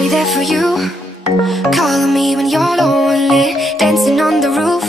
be there for you. Calling me when you're lonely Dancing on the roof.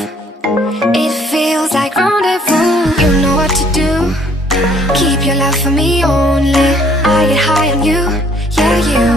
It feels like rendezvous. You know what to do. Keep your love for me only. I get high on you, yeah you.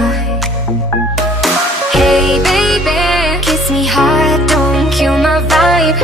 Hey baby, kiss me hard. Don't kill my vibe.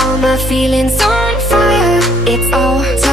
All my feelings on fire. It's all time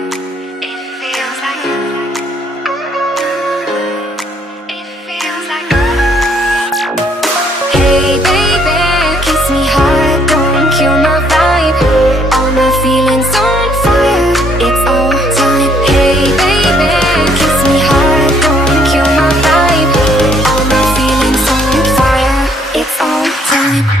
time.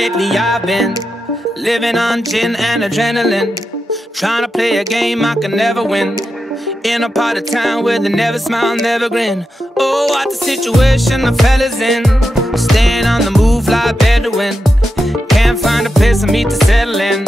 Lately I've been living on gin and adrenaline. Trying to play a game I can never win. In a part of town where they never smile, never grin. Oh, what the situation the fellas in. Staying on the move like Bedouin. Can't find a place for me to settle in.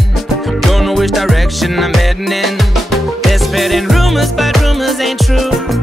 Don't know which direction I'm heading in. They're spreading rumors, but rumors ain't true.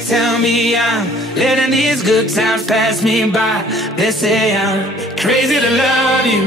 Tell me I'm letting these good times pass me by. They say I'm crazy to love you.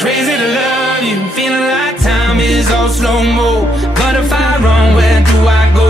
Crazy to love you. Feeling like time is all slow mo. But if I run, where do I go?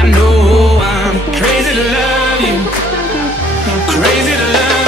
I know I'm crazy to love you. Crazy to love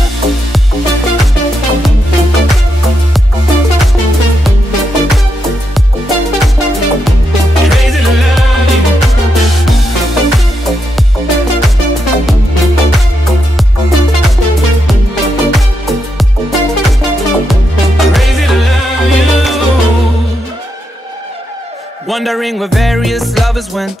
Wondering where various lovers went.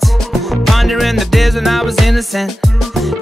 Pondering the days when I was innocent.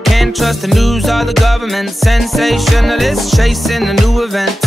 Can't trust the news or the government. Sensationalists chasing a new event.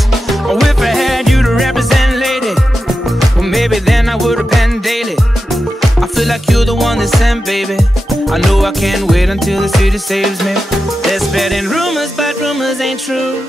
Oh, if I had you to represent, lady, well, maybe then I would repent daily. I feel like you're the one that sent, baby. I know I can't wait until the city saves me. They're spreading rumors, but rumors ain't true.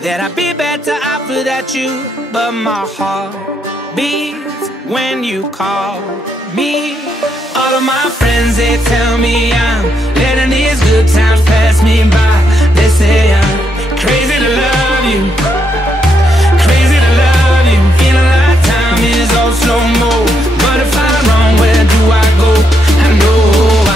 That I'd be better off without you. But my heart beats when you call me. All of my friends, they tell me I'm letting these good times pass me by. They say I'm crazy to love you.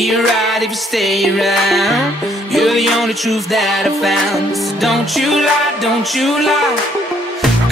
Be right if you stay around. You're the only truth that I found. So don't you lie, don't you lie.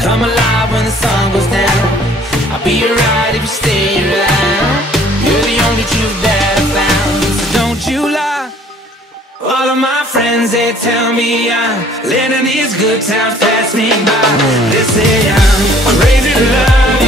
Come alive when the sun goes down. I'll be right if you stay around. You're the only truth that I found. So don't you lie. All of my friends, they tell me I'm letting these good times pass me by. They say I'm crazy to love you,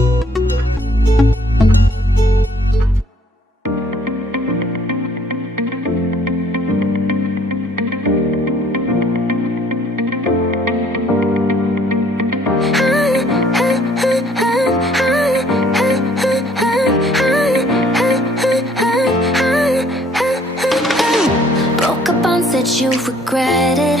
you regret it.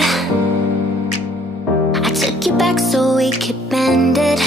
I took you back so we could mend it.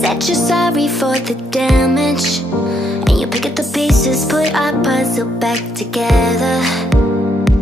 Said you're sorry for the damage. And you pick up the pieces, put our puzzle back together.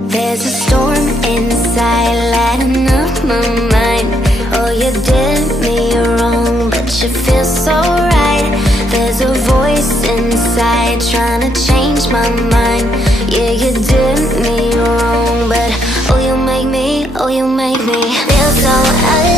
There's a storm inside, lighting up my mind. Oh, you did me wrong, but you feel so right. There's a voice inside trying to change my mind. Yeah, you did me wrong But oh, you make me, oh, you make me Feel so alive